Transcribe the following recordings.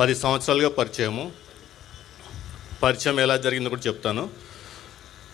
పది సంవత్సరాలుగా పరిచయము. పరిచయం ఎలా జరిగిందో కూడా చెప్తాను.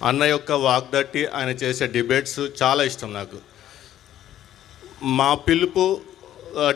అన్న యొక్క వాగ్దట్టి ఆయన చేసే డిబేట్స్ చాలా ఇష్టం నాకు. మా పిలుపు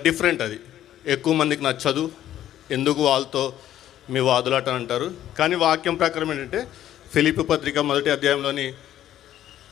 డిఫరెంట్ అది. ఎక్కువ మందికి నచ్చదు. ఎందుకు వాళ్ళతో మీ వాదులాట అంటారు. కానీ వాక్యం ప్రకారం ఏంటంటే ఫిలిపి పత్రిక మొదటి అధ్యాయంలోని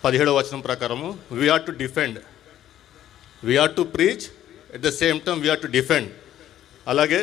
పదిహేడవ వచనం ప్రకారము we are to defend we are to preach at the same time we are to defend అలాగే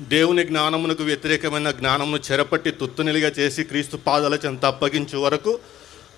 దేవుని జ్ఞానమునకు వ్యతిరేకమైన జ్ఞానమును చెరపట్టి తుత్తునిలిగా చేసి క్రీస్తు పాదాల చెంత అప్పగించే వరకు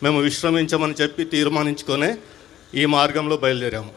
మేము విశ్రమించమని చెప్పి తీర్మానించుకొనే ఈ మార్గంలో బయలుదేరాము.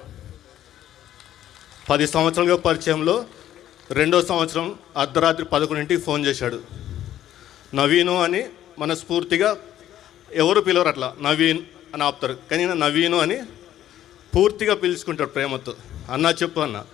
పది సంవత్సరాలుగా పరిచయంలో రెండో సంవత్సరం అర్ధరాత్రి పదకొండింటికి ఫోన్ చేశాడు. నవీను అని మనస్ఫూర్తిగా ఎవరు పిలవరు అట్లా నవీన్ అని ఆపుతారు. కానీ నవీను అని పూర్తిగా పిలుచుకుంటాడు ప్రేమతో. అన్నా చెప్పు అన్నా.